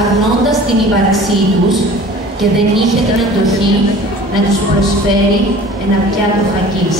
αρνώντας την ύπαρξή τους και δεν είχε την εντοχή να τους προσφέρει ένα πιάτο φακής.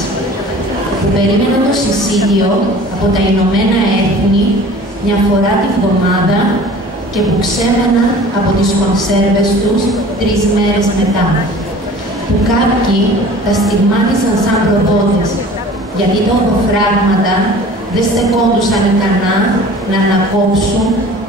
Που περίμενε το συσίδιο από τα Ηνωμένα Έθνη μια φορά τη βδομάδα και που ξέμεναν από τις κονσέρβες τους τρεις μέρες μετά. Που κάποιοι τα στιγμάτισαν σαν προδότες, γιατί τα οδοφράγματα δεν στεκόντουσαν ικανά να ανακόψουν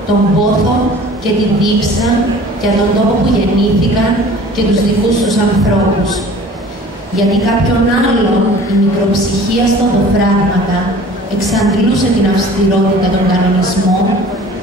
τον πόθο και την δίψα για τον τόπο που γεννήθηκαν και τους δικούς τους ανθρώπους. Γιατί κάποιον άλλον η μικροψυχία στα οδοφράγματα εξαντλούσε την αυστηρότητα των κανονισμών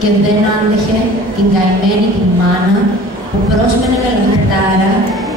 και δεν άντεχε την καημένη τη μάνα που πρόσμενε με λαχτάρα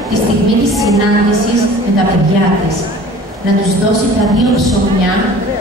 τη στιγμή της συνάντησης με τα παιδιά της, να τους δώσει τα δύο ψωμιά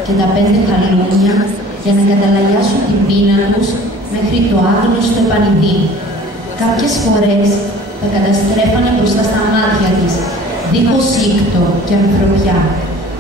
και τα πέντε χαλούμια για να καταλαγιάσουν την πείνα τους μέχρι το άγνωστο επανειδή. Κάποιες φορές τα καταστρέφανε μπροστά στα μάτια της, δίχως σύκτο και ανθρωπιά,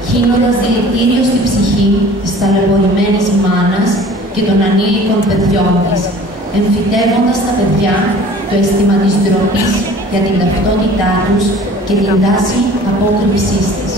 χύνοντας δηλητήριο στη ψυχή της ταλαιπωρημένης μάνας και των ανήλικων παιδιών της, εμφυτεύοντας τα παιδιά το αίσθημα της ντροπής για την ταυτότητά τους και την τάση απόκρυψής της.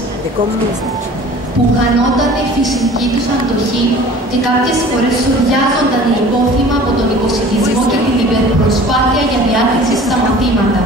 Που χανόταν η φυσική τους αντοχή και κάποιες φορές σουριάζονταν οι υπόθυμα από τον υποσυλλισμό και την υπερπροσπάθεια για διάκριση στα μαθήματα.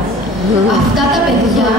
Αυτά τα παιδιά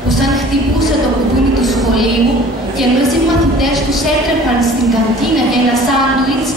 που σαν χτυπούσε το κουτούνι του σχολείου και ενώ οι μαθητές τους έτρεπαν στην καντίνα για ένα σάντουιτς,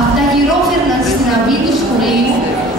αυτά γυρόφερναν στην αυλή του σχολείου,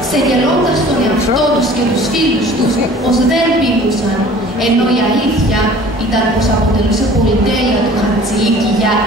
ξεγελώντας τον εαυτό τους και τους φίλους τους πως δεν πίνουσαν, ενώ η αλήθεια ήταν πως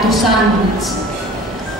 το σάντουιτς.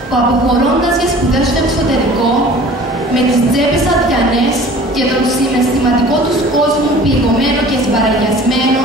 Που αποχωρώντας για σπουδές στο εξωτερικό, με τις τσέπες αδιανές και τον συναισθηματικό τους κόσμο πληγωμένο και σβαραγιασμένο,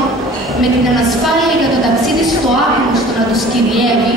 με την ανασφάλεια για το ταξίδι στο άγνωστο να τους κυριεύει,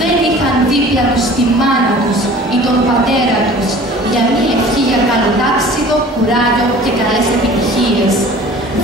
δεν είχαν δίπλα τους τη μάνα τους ή τον πατέρα τους για μία ευχή για καλοτάξιδο, κουράγιο και καλές επιτυχίες.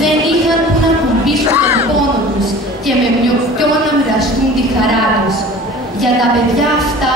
Δεν είχαν που να κουμπίσουν τον πόνο τους και με ποιο να μοιραστούν τη χαρά τους. Για τα παιδιά αυτά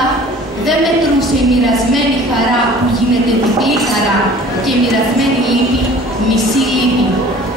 δεν μετρούσε η μοιρασμένη χαρά που γίνεται διπλή χαρά και η μοιρασμένη λύπη μισή λύπη.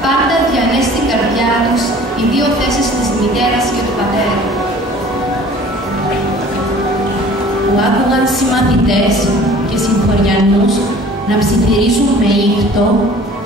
Πάντα διανέ στην καρδιά τους οι δύο θέσεις της μητέρας και του πατέρα. Που άκουγαν συμμαθητές και συγχωριανούς να ψιθυρίζουν με ήχτο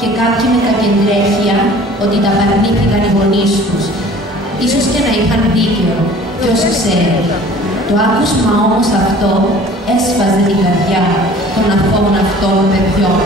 και κάποιοι με κακεντρέχεια ότι τα παρνήθηκαν οι γονείς τους. Ίσως και να είχαν δίκιο, ποιος ξέρει. Το άκουσμα όμως αυτό έσφαζε την καρδιά των αθώων αυτών παιδιών,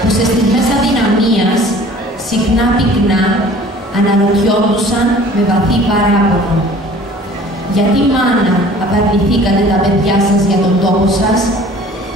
που σε στιγμές αδυναμίας, συχνά πυκνά, αναρωτιόντουσαν με βαθύ παράπονο. Γιατί μάνα απαρνηθήκατε τα παιδιά σας για τον τόπο σας,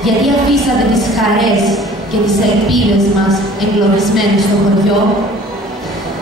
γιατί αφήσατε τις χαρές και τις ελπίδες μας εγκλωβισμένες στο χωριό,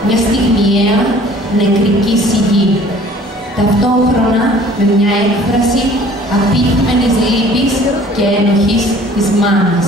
μια στιγμιαία νεκρική σιγή, ταυτόχρονα με μια έκφραση απίθμενης λύπης και ένοχης της μάνας.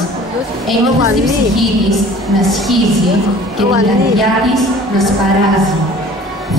Ένιωθε στην ψυχή της να σχίζει και την καρδιά της να σπαράζει.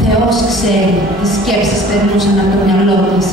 Θεός ξέρει τι σκέψεις περνούσαν από το μυαλό της.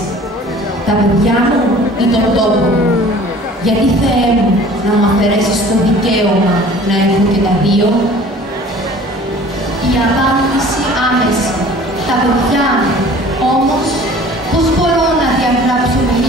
Τα παιδιά μου ή τον τόπο μου. Γιατί Θεέ μου να μου αφαιρέσεις το δικαίωμα να έχω και τα δύο; Η απάντηση άμεση. Τα παιδιά μου.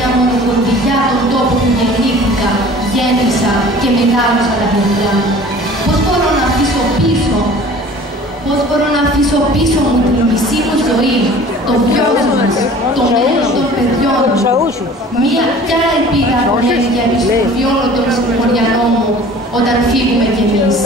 Μια μονοκοντιλιά τον τόπο που γεννήθηκα, γέννησα και μεγάλωσα τα παιδιά μου. Πώς μπορώ να αφήσω πίσω Πώς μπορώ να αφήσω πίσω μου την μισή μου ζωή, το βιός μας, το μέλλον των παιδιών μου. Μία πια ελπίδα πονεύει για επιστροφή όλο τον συμμοριανό μου όταν φύγουμε κι εμείς.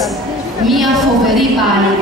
Μία φοβερή πάλι.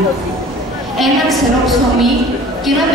Ένα ξερό ψωμί και ένα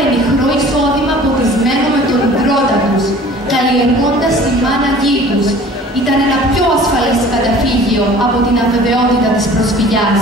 ήταν ένα πιο ασφαλές καταφύγιο από την αβεβαιότητα της προσφυγιάς.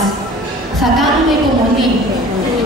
Θα κάνουμε υπομονή.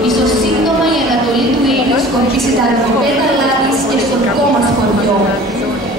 Ίσως σύντομα η Ανατολή του ήλιου σκορπίσει τα αργοπέταλά της και στο δικό μας χωριό.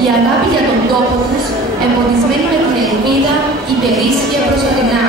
Η αγάπη για τον τόπο τους, εμποδισμένη με την ελπίδα, υπερίσχυε προσωρινά.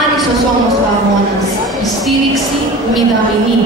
Άνισος όμως ο αγώνας, η στήριξη μηδαμινή.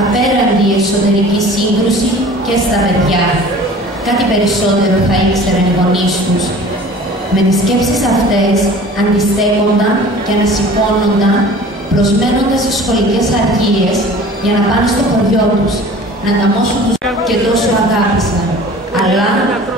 Απέραντη η εσωτερική σύγκρουση και στα παιδιά. Κάτι περισσότερο θα ήξεραν οι γονείς τους. Με τις σκέψεις αυτές αντιστέκονταν και ανασηκώνονταν προσμένοντας τις σχολικές αργίες για να πάνε στο χωριό τους, να ανταμώσουν τους και τόσο αγάπησαν, αλλά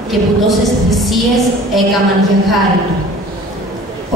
και που τόσες θυσίες έκαναν για χάρη του.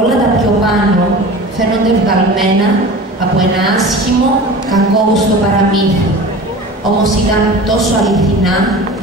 Όλα τα πιο πάνω φαίνονται βγαλμένα από ένα άσχημο, κακόγουστο παραμύθι. Όμως ήταν τόσο αληθινά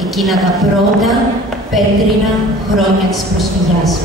εκείνα τα πρώτα πέτρινα χρόνια της προσφυγιάς.